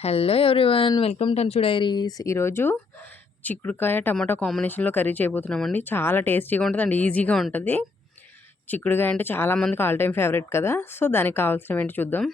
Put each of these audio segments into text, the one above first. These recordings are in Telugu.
హలో ఎవ్రీవన్ వెల్కమ్ టెన్సు డైరీస్. ఈరోజు చిక్కుడుకాయ టమాటో కాంబినేషన్లో కర్రీ చేయబోతున్నామండి. చాలా టేస్టీగా ఉంటుంది అండ్ ఈజీగా ఉంటుంది. చిక్కుడుకాయ అంటే చాలామందికి ఆల్ టైమ్ ఫేవరెట్ కదా. సో దానికి కావాల్సినవి ఏంటి చూద్దాం.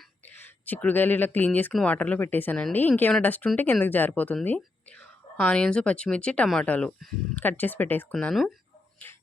చిక్కుడుకాయలు ఇలా క్లీన్ చేసుకుని వాటర్లో పెట్టేశానండి. ఇంకేమైనా డస్ట్ ఉంటే కిందకి జారిపోతుంది. ఆనియన్స్ పచ్చిమిర్చి టమాటాలు కట్ చేసి పెట్టేసుకున్నాను.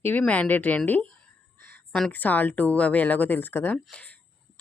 ఇవి మ్యాండేటరీ అండి. మనకి సాల్ట్ అవి ఎలాగో తెలుసు కదా.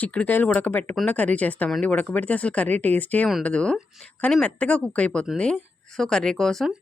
చిక్కుడుకాయలు ఉడకబెట్టకుండా కర్రీ చేస్తామండి. ఉడకబెడితే అసలు కర్రీ టేస్టే ఉండదు. కానీ మెత్తగా కుక్ అయిపోతుంది. సో కర్రీ కోసం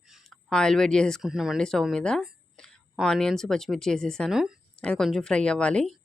ఆయిల్ వేడి చేసేసుకుంటున్నామండి స్టవ్ మీద. ఆనియన్స్ పచ్చిమిర్చి వేసేసాను. అది కొంచెం ఫ్రై అవ్వాలి.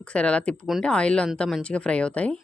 ఒకసారి అలా తిప్పుకుంటే ఆయిల్లో అంతా మంచిగా ఫ్రై అవుతాయి.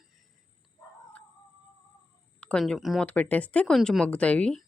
కొంచెం మూత పెట్టేస్తే కొంచెం మగ్గుతాయి.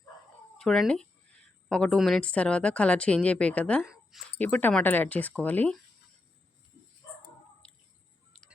చూడండి. ఒక టూ మినిట్స్ తర్వాత కలర్ చేంజ్ అయిపోయాయి కదా. ఇప్పుడు టమాటాలు యాడ్ చేసుకోవాలి.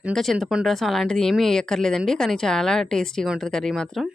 ఇంకా చింతపండు రసం అలాంటిది ఏమీ వేయక్కర్లేదండి. కానీ చాలా టేస్టీగా ఉంటుంది కర్రీ మాత్రం.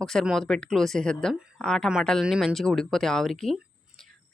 ఒకసారి మూత పెట్టి క్లోజ్ చేసేద్దాం. ఆ టమాటాలన్నీ మంచిగా ఉడికిపోతాయి ఆవిరికి.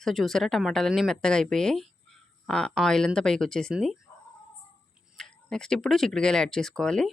సో చూసారా టమాటాలన్నీ మెత్తగా అయిపోయాయి. ఆయిల్ అంతా పైకి వచ్చేసింది. నెక్స్ట్ ఇప్పుడు చిక్కుడుకాయలు యాడ్ చేసుకోవాలి.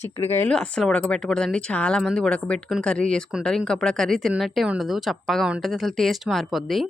చిక్కుడుకాయలు అస్సలు ఉడకబెట్టకూడదండి. చాలామంది ఉడకబెట్టుకుని కర్రీ చేసుకుంటారు. ఇంకప్పుడు ఆ కర్రీ తిన్నట్టే ఉండదు. చప్పగా ఉంటుంది. అసలు టేస్ట్ మారిపోద్ది.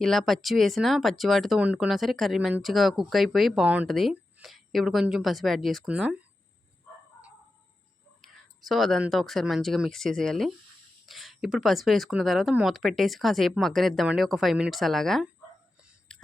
ఇలా పచ్చి వేసినా పచ్చి వాటితో వండుకున్నా సరే కర్రీ మంచిగా కుక్ అయిపోయి బాగుంటుంది. ఇప్పుడు కొంచెం పసుపు యాడ్ చేసుకుందాం. సో అదంతా ఒకసారి మంచిగా మిక్స్ చేసేయాలి. ఇప్పుడు పసుపు వేసుకున్న తర్వాత మూత పెట్టేసి కాసేపు మగ్గనిద్దామండి ఒక ఫైవ్ మినిట్స్ అలాగా.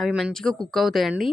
అవి మంచిగా కుక్ అవుతాయండి.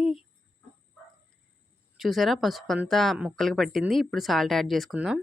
చూసారా? పసుపు అంతా ముక్కలకి పట్టింది. ఇప్పుడు సాల్ట్ యాడ్ చేసుకుందాం.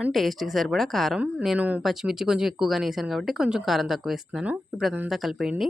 అండ్ టేస్ట్కి సరిపడా కారం. నేను పచ్చిమిర్చి కొంచెం ఎక్కువగానే వేసాను కాబట్టి కొంచెం కారం తక్కువ వేస్తున్నాను. ఇప్పుడు అదంతా కలిపేయండి.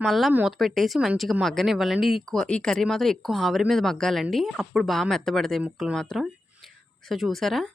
మళ్ళీ మూత పెట్టేసి మంచిగా మగ్గనివ్వాలండి. ఈ ఈ కర్రీ మాత్రం ఎక్కువ ఆవిరి మీద మగ్గాలండి. అప్పుడు బాగా మెత్తబడతాయి ముక్కలు మాత్రం. సో చూసారా?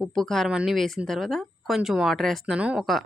ఉప్పు కారం అన్నీ వేసిన తర్వాత కొంచెం వాటర్ వేస్తున్నాను. ఒక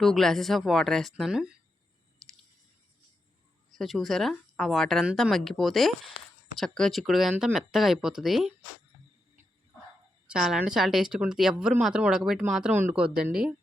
టూ గ్లాసెస్ ఆఫ్ వాటర్ వేస్తున్నాను. సో చూసారా? ఆ వాటర్ అంతా మగ్గిపోతే చక్కగా చిక్కుడుగా అంతా మెత్తగా అయిపోతుంది. చాలా అంటే చాలా టేస్టీగా ఉంటుంది. ఎవరు మాత్రం ఉడకబెట్టి మాత్రం వండుకోవద్దండి.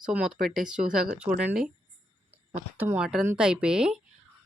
సో మూత పెట్టేసి చూసాక చూడండి. మొత్తం వాటర్ అంతా అయిపోయి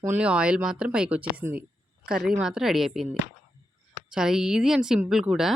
ఓన్లీ ఆయిల్ మాత్రం పైకి వచ్చేసింది కర్రీ మాత్రం రెడీ అయిపోయింది. చాలా ఈజీ అండ్ సింపుల్ కూడా.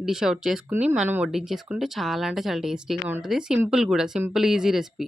డిష్ అవుట్ చేసుకుని మనం వడ్డించేసుకుంటే చాలా అంటే చాలా టేస్టీగా ఉంటుంది. సింపుల్ కూడా simple easy recipe.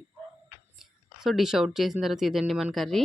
So dish out చేసిన తర్వాత ఇదండి మన కర్రీ.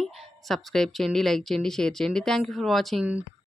సబ్స్క్రైబ్ చేయండి లైక్ చేయండి షేర్ చేయండి. Thank for watching.